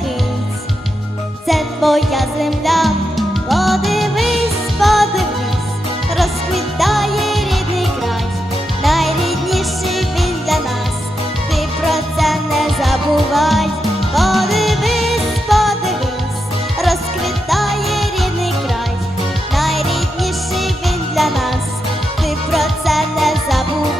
киць, це твоя земля.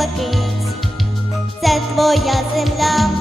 Блакить, це твоя земля.